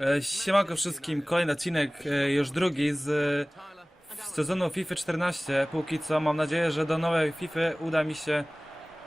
E, Siemanko wszystkim, kolejny odcinek, e, już drugi z e, sezonu FIFA 14. Póki co mam nadzieję, że do nowej FIFA uda mi się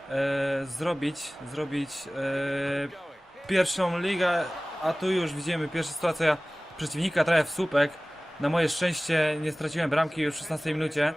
e, zrobić, zrobić e, pierwszą ligę, a tu już widzimy pierwsza sytuacja przeciwnika, trochę w słupek. Na moje szczęście nie straciłem bramki już w 16 minucie.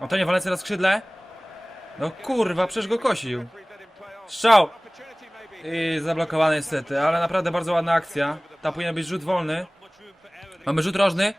Antonio Valencia na skrzydle. No kurwa, przecież go kosił. Strzał! I zablokowany niestety, ale naprawdę bardzo ładna akcja. Tam powinien być rzut wolny. Mamy rzut rożny.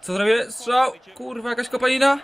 Co zrobię? Strzał! Kurwa, jakaś kopalina?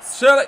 Strzelaj!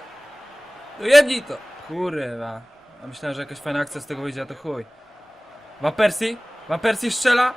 No jednij to! Kurwa. A myślałem, że jakaś fajna akcja z tego wyjdzie, a to chuj. Van Persie? Van Persie strzela?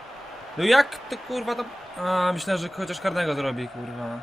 No jak to kurwa tam... A, myślałem, że chociaż karnego zrobi, kurwa.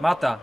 Mata.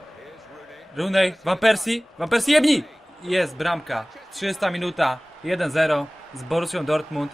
Rooney, Van Persie, Van Persie jebnij! Jest, bramka. 30 minuta, 1-0 z Borussią Dortmund.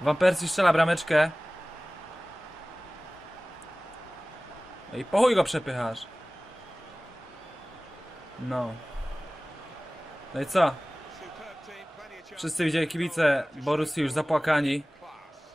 Van Persie strzela brameczkę. No i po chuj go przepychasz. No. No i co? Wszyscy widzieli kibice Borussii już zapłakani.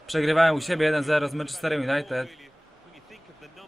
Przegrywają u siebie 1-0 z Manchesterem United.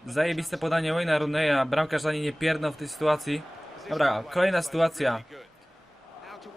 Zajebiste podanie Wayne'a Rooneya. Bramkarz ani nie pierdnął w tej sytuacji. Dobra, kolejna sytuacja.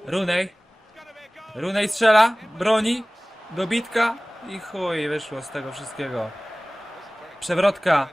Rooney. Rooney strzela, broni, dobitka i chuj, wyszło z tego wszystkiego. Przewrotka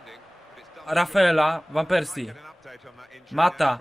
Rafaela, Van Persie. Mata.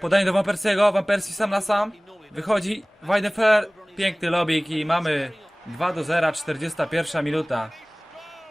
Podanie do Van Persiego, Van Persie sam na sam. Wychodzi Weidenfeller, piękny lobik i mamy 2 do 0, 41 minuta.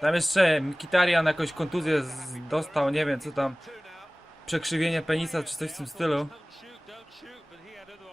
Tam jeszcze Mkhitaryan jakąś kontuzję dostał, nie wiem co tam. Przekrzywienie penisa czy coś w tym stylu.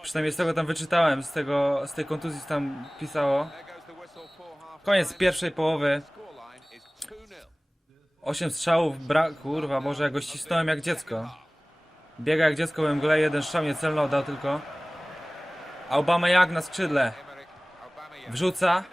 Przynajmniej z tego tam wyczytałem, z tego, z tej kontuzji co tam pisało. Koniec pierwszej połowy. 8 strzałów, bra... kurwa, może ja go ścisnąłem jak dziecko. Biega jak dziecko, bym mgle jeden strzał nie celno dał tylko. Aubameyang jak na skrzydle. Wrzuca.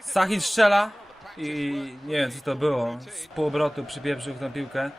Sahin strzela. I nie wiem co to było. Z półobrotu przypieprzył w tę piłkę.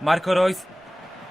Marco Reus.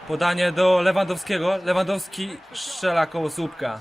Podanie do Lewandowskiego. Lewandowski strzela koło słupka.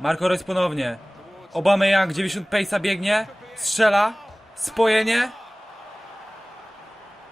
Marco Reus ponownie. Obama Young 90 pace'a biegnie. Strzela. Spojenie.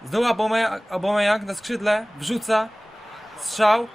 Znowu Obama Young na skrzydle. Wrzuca. Strzał.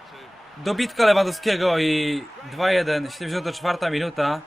Dobitka Lewandowskiego i 2-1. 74 minuta.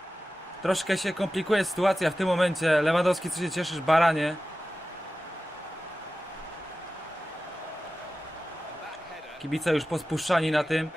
Troszkę się komplikuje sytuacja w tym momencie. Lewandowski, co się cieszysz, baranie. Kibice już pospuszczani na tym,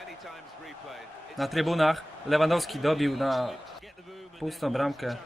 na trybunach. Lewandowski dobił na pustą bramkę.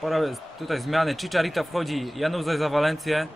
Pora tutaj zmiany. Chicharito wchodzi, Januzaj za Walencję.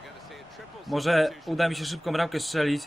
Może uda mi się szybką bramkę strzelić.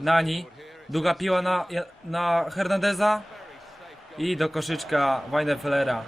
Nani. Długa piła na, na Hernandeza. I do koszyczka Weinerfellera.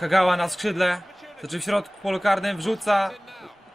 Kagała na skrzydle. Znaczy w środku polu karnym wrzuca.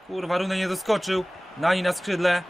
Kurwa, Runy nie doskoczył. Nani na skrzydle.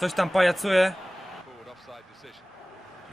Coś tam pajacuje.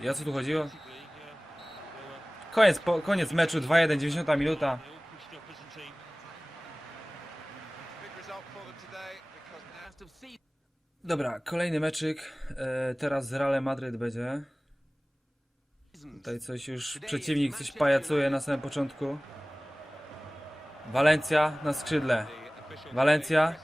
I o co tu chodziło? Koniec, po, koniec meczu 2-1, 90 minuta. Dobra, kolejny meczyk. E, teraz z Realem Madryt będzie. Tutaj coś już przeciwnik coś pajacuje na samym początku. Walencja na skrzydle. Walencja.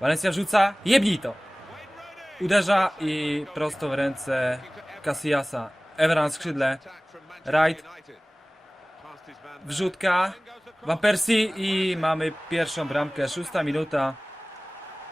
Walencja wrzuca. Jebnij to! Uderza i prosto w ręce Casillasa. Evra na skrzydle. Right. Wrzutka. Van Persie i mamy pierwszą bramkę. Szósta minuta.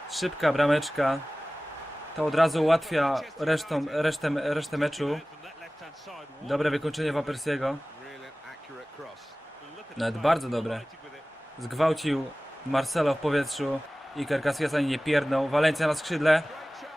Szybka brameczka. To od razu ułatwia resztą, resztę, resztę meczu. Dobre wykończenie Van Persiego. Nawet bardzo dobre. Zgwałcił Marcelo w powietrzu. Iker Casillas ani nie pierdnął. Walencja na skrzydle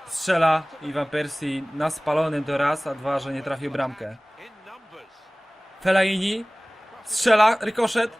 strzela i Van Persie na spalonym to raz, a dwa, że nie trafił bramkę. Fellaini strzela, rykoszet,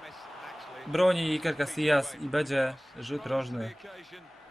broni Iker Casillas i będzie rzut rożny.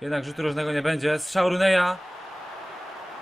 Jednak rzutu rożnego nie będzie. Strzał Runeja.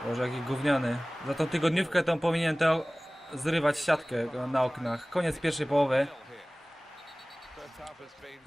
Boże, jaki gówniany. Za tą tygodniówkę tą powinien to zrywać siatkę na oknach. Koniec pierwszej połowy.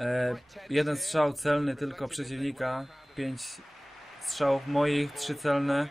E, jeden strzał celny tylko przeciwnika. 5 Strzał moich, trzy celne.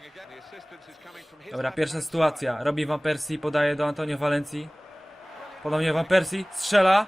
Dobra, pierwsza sytuacja. Robi Van Persie, podaje do Antonio Valencji. Ponownie Van Persie, strzela.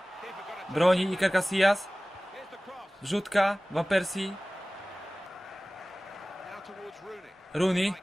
Broni Iker Casillas. Rzutka, Van Persie. Rooney.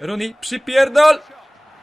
Rooney, przypierdol!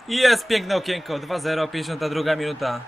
I jest piękne okienko. 2-0, 52 minuta.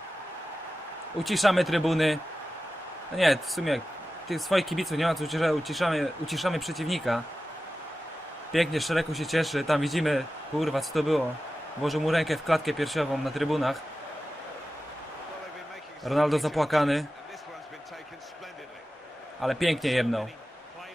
Uciszamy trybuny. No nie, w sumie tych swoich kibiców nie ma co uciszać. Uciszamy, uciszamy przeciwnika. Pięknie, Szereku się cieszy, tam widzimy, kurwa, co to było. Włożył mu rękę w klatkę piersiową na trybunach. Ronaldo zapłakany, ale pięknie jebnął.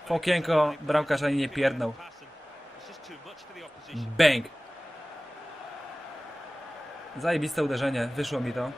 W okienko bramkarz ani nie pierdnął. Bang! Zajebiste uderzenie, wyszło mi to.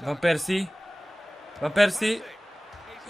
Van Persie. Van Persie.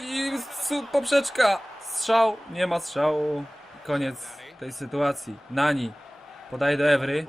I poprzeczka. Strzał. Nie ma strzału. Koniec tej sytuacji. Nani. Podaje do Evry.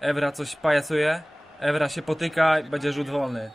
Evra coś pajacuje. Evra się potyka i będzie rzut wolny.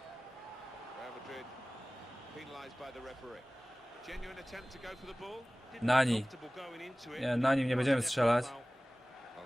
Nani. Nie, na nim nie będziemy strzelać.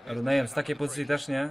Runejem z takiej pozycji też nie.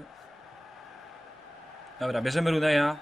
Dobra, bierzemy Runeja.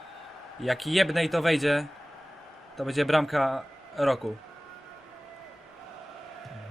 Jak jebne i to wejdzie, to będzie bramka roku.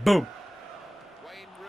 Boom!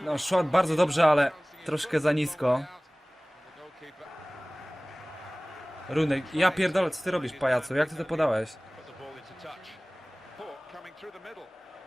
No, szło bardzo dobrze, ale troszkę za nisko. Runej, ja pierdolę, co ty robisz, pajacu? Jak ty to podałeś?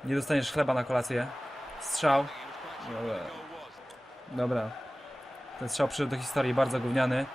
Nie dostaniesz chleba na kolację. Strzał. Dobra. Dobra. Ten strzał przyszedł do historii, bardzo gówniany.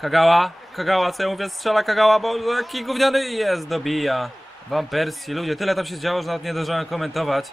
Kagała, Kagała, co ja mówię, strzela Kagała, bo jaki gówniany jest, dobija. Van Persie, ludzie, tyle tam się działo, że nawet nie zdążyłem komentować.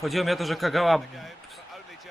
Chodziło mi o to, że Kagała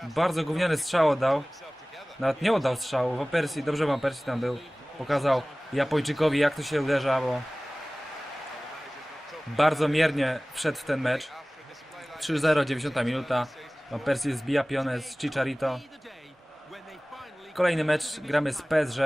bardzo gówniany strzał oddał. Nawet nie oddał strzału, Van Persie, dobrze Van Persie tam był. Pokazał Japończykowi, jak to się uderza, bo bardzo miernie wszedł w ten mecz. 3-0, 90 minuta. Van Persie zbija pionę z Chicharito. Kolejny mecz, gramy z PSG.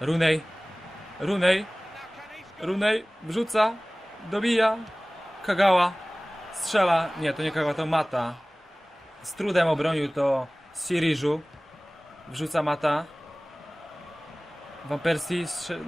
Runej. Runej. Runej wrzuca. Dobija. Kagała. Strzela. Nie, to nie Kagała, to Mata. Z trudem obronił to Siriżu. Wrzuca Mata. Van Persie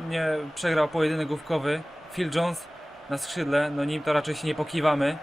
nie przegrał pojedynek główkowy. Phil Jones na skrzydle. No nim to raczej się nie pokiwamy.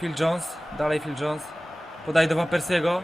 Phil Jones, dalej Phil Jones. Podaje do Van Persiego.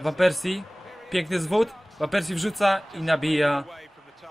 Van Persie, piękny zwód. Van Persie wrzuca i nabija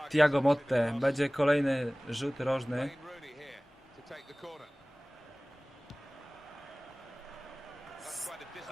Tiago Motte. Będzie kolejny rzut rożny.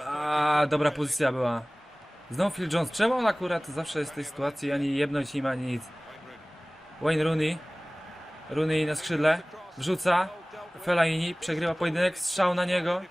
A dobra pozycja była. Znowu Phil Jones. Czemu on akurat zawsze jest w tej sytuacji ani jebnąć nim, ani nic? Wayne Rooney. Rooney na skrzydle. Wrzuca. Fellaini przegrywa pojedynek. Strzał na niego.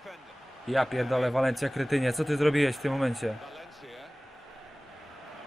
Ja pierdolę, Walencja krytynie. Co ty zrobiłeś w tym momencie?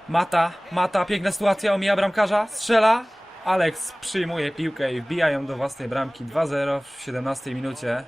Mata, Mata, piękna sytuacja, omija bramkarza, strzela. Alex przyjmuje piłkę i wbija ją do własnej bramki. 2-0 w 17 minucie.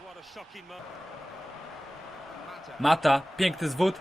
Mata, piękny zwód.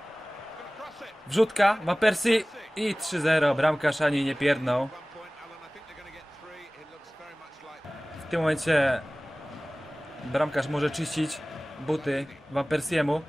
Wrzutka, ma Percy i 3-0. Bramkarz ani nie pierdnął. W tym momencie bramkarz może czyścić buty Van Persiemu.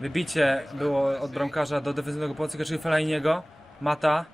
Wybicie było od bramkarza do defensywnego pomocnika, czyli Fellainiego. Mata.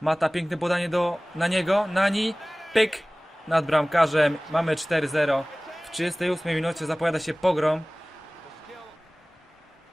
Mata, piękne podanie do, na niego. Nani. Pyk. Nad bramkarzem. Mamy 4-0. W 38 minucie zapowiada się pogrom.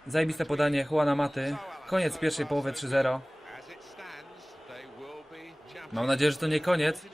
Zajebiste podanie Juana Maty. Koniec pierwszej połowy 3-0. Mam nadzieję, że to nie koniec,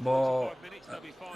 bo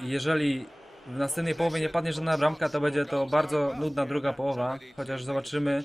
jeżeli w następnej połowie nie padnie żadna bramka, to będzie to bardzo nudna druga połowa. Chociaż zobaczymy.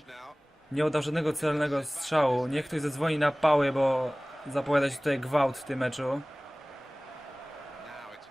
Nie udał żadnego celnego strzału. Niech ktoś zadzwoni na pały, bo zapowiada się tutaj gwałt w tym meczu.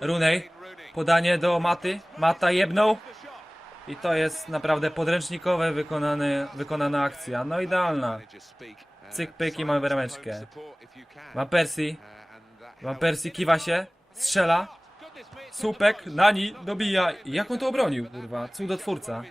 Runej. Podanie do Maty. Mata jebnął. I to jest naprawdę podręcznikowe wykonane, wykonana akcja. No idealna. Cyk, pyk i mamy brameczkę. Van Persie. Van Persie kiwa się. Strzela. Słupek, Nani, dobija. Jak on to obronił, kurwa? Cudotwórca.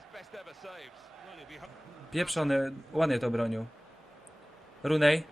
Pieprzony, ładnie to obronił. Runej.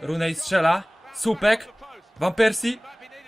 Runej strzela. Supek. Van Persie.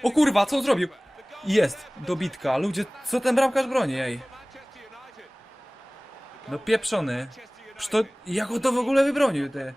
O kurwa, co on zrobił? Jest, dobitka. Ludzie, co ten bramkarz broni, ej. No pieprzony. Przecież to, jak on to w ogóle wybronił, ty?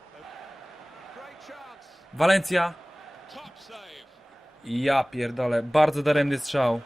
Walencja. Ja pierdolę, bardzo daremny strzał.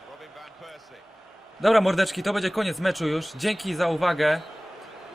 Dobra mordeczki, to będzie koniec meczu już. Dzięki za uwagę.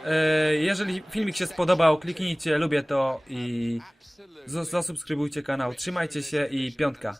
E, jeżeli filmik się spodobał, kliknijcie lubię to i zasubskrybujcie kanał. Trzymajcie się i piątka.